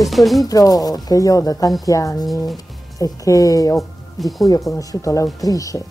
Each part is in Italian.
Questo libro che io ho da tanti anni e ho, di cui ho conosciuto l'autrice,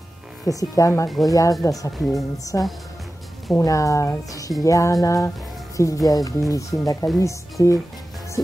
che si chiama Goliarda Sapienza, una siciliana, figlia di sindacalisti.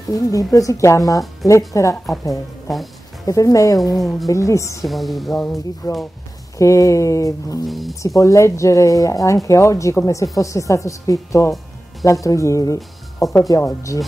Il libro si chiama Lettera aperta e per me è un bellissimo libro, un libro che si può leggere anche oggi come se fosse stato scritto l'altro ieri o proprio oggi.